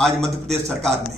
आज मध्य प्रदेश सरकार ने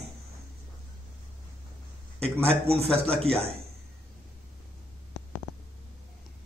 एक महत्वपूर्ण फैसला किया है।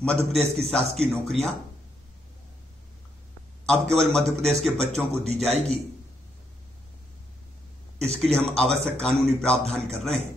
मध्य प्रदेश की शासकीय नौकरियाँ अब केवल मध्य प्रदेश के बच्चों को दी जाएगी। इसके लिए हम आवश्यक कानूनी प्रावधान कर रहे हैं।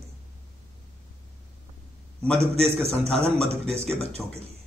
मध्य प्रदेश के संसाधन मध्य प्रदेश के बच्चों के लिए।